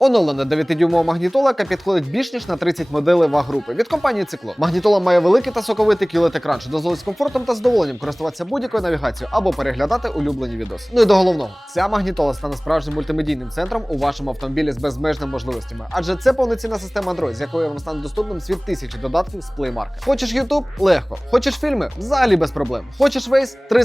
Оновлена 9-дюймова магнітола, яка підходить більш ніж на 30 моделей ваг групи від компанії Цикло. Магнітола має великий та соковитий qled екран, що дозволить з комфортом та задоволенням користуватися будь-якою навігацією або переглядати улюблені відоси. Ну і до головного, ця магнітола стане справжнім мультимедійним центром у вашому автомобілі з безмежними можливостями, адже це повноцінна система Android, з якою вам стане доступним світ тисячі додатків з Play Market. Хочеш YouTube? Легко. Хочеш фільми? Взагалі без проблем. Хочеш Waze? 3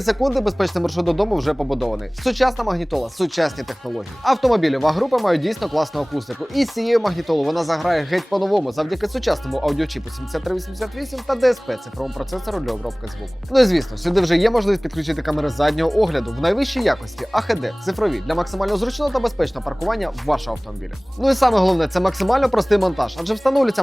секунди, безпечний маршрут додому вже побудований. Сучасна магнітола, сучасні технології. Автомобілі ваг групи мають дійсно класну акустику. І з цією магнітолою вона заграє геть по-новому завдяки сучасному аудіочіпу 7388 та DSP цифровому процесору для обробки звуку. Ну і звісно, сюди вже є можливість підключити камери заднього огляду в найвищій якості AHD, цифрові для максимально зручного та безпечного паркування вашого автомобіля. Ну і саме головне, це максимально простий монтаж, адже встановлюється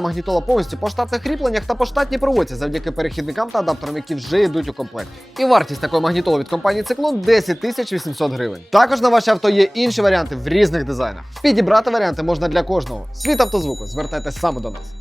магнітола повністю по штатних кріпленнях та по штатній проводці завдяки перехідникам та адаптерам, які вже йдуть у комплекті. І вартість такої магнітоли від компанії Циклон 10 800 гривень. Також на ваше авто є інші варіанти в різних дизайнах. Підібрати варіанти можна для кожного. Світ автозвуку, звертайтесь саме до нас.